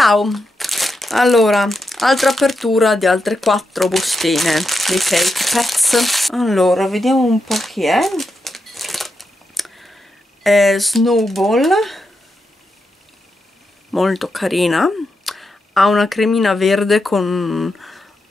ciao. Allora altra apertura di altre quattro bustine. Dei fake pets. Allora vediamo un po' chi è. È Snowball. Molto carina. Ha una cremina verde con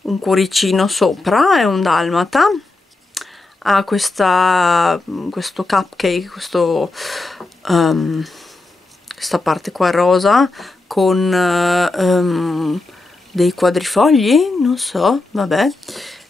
un cuoricino sopra è un dalmata. Ha questa questo cupcake questo um, questa parte qua rosa con um, dei quadrifogli non so vabbè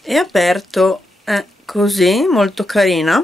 è aperto è così molto carina.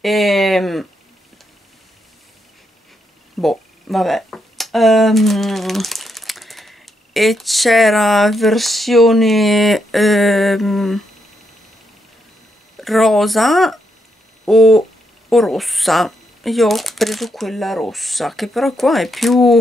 E ehm, boh vabbè. Um, e c'era versione um, rosa o, o rossa. Io ho preso quella rossa che però qua è più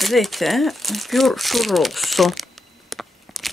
vedete è più sul rosso.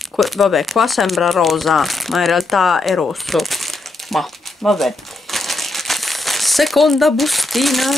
Que vabbè qua sembra rosa ma in realtà è rosso. Ma vabbè. Seconda bustina.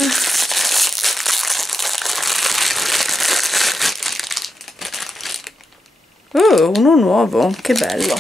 Oh uno nuovo che bello.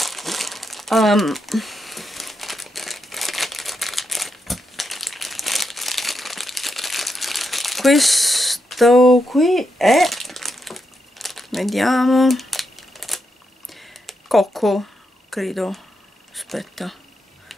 Um, questo qui è vediamo cocco credo. Aspetta.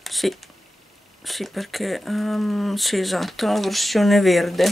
Sì. Sì perché um, sì esatto la versione verde.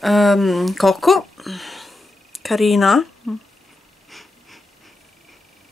Um, cocco. Carina.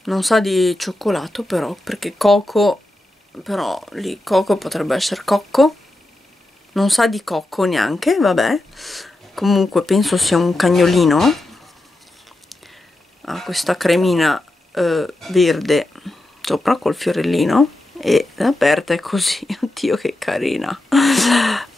Non sa di cioccolato però perché coco però lì coco potrebbe essere cocco non sa di cocco neanche vabbè. Comunque penso sia un cagnolino. Ha questa cremina eh, verde sopra col fiorellino e aperta è così. Oddio che carina.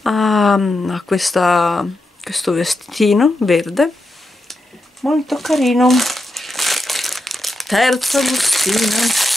Ha, ha questa, questo vestitino verde. Molto carino. Terza bustina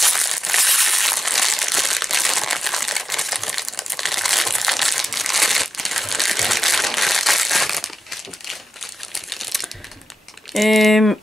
Ehm,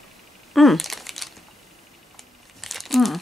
mm. Mm.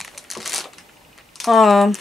Uh,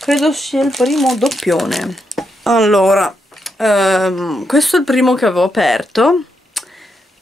credo sia il primo doppione allora um, questo è il primo che avevo aperto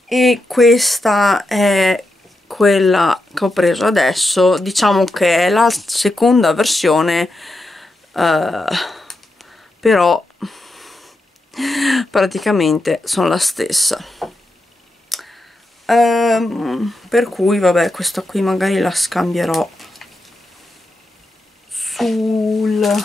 e questa è quella che ho preso adesso diciamo che è la seconda versione uh, però praticamente sono la stessa ehm, per cui vabbè questa qui magari la scambierò sul,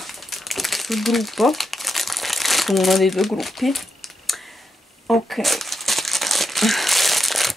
sul gruppo su uno dei due gruppi. Ok.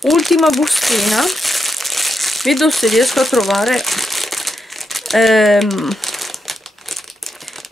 Ultima bustina. Vedo se riesco a trovare ehm,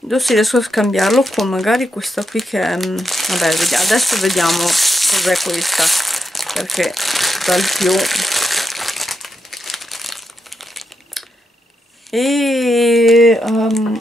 vedo se riesco a scambiarlo con magari questa qui che è vabbè vediamo, adesso vediamo cos'è questa perché dal più e um,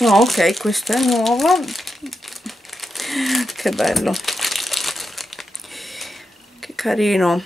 no ok questa è nuova. Che bello. Che carino.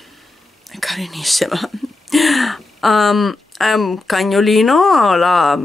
È carinissima. Um, è un cagnolino la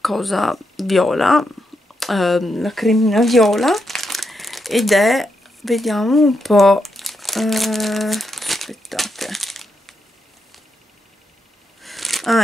cosa viola uh, la cremina viola ed è vediamo un po' uh,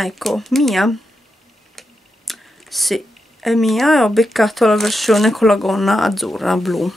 ecco mia? Sì è mia e ho beccato la versione con la gonna azzurra blu.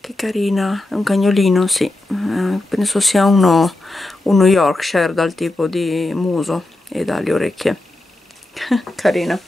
Che carina è un cagnolino sì. Eh, penso sia uno, uno Yorkshire dal tipo di muso e dalle orecchie. Carina.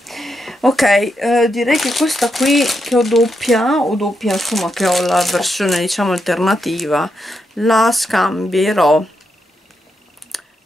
Ok eh, direi che questa qui che ho doppia o doppia insomma che ho la versione diciamo alternativa la scambierò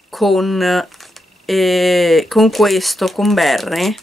con eh, con questo con Berry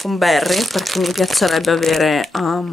con Berry perché mi piacerebbe avere um,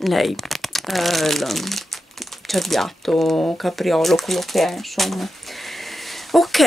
lei eh, cerbiatto capriolo quello che è insomma. Ok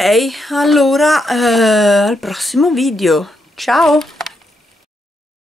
allora eh, al prossimo video. Ciao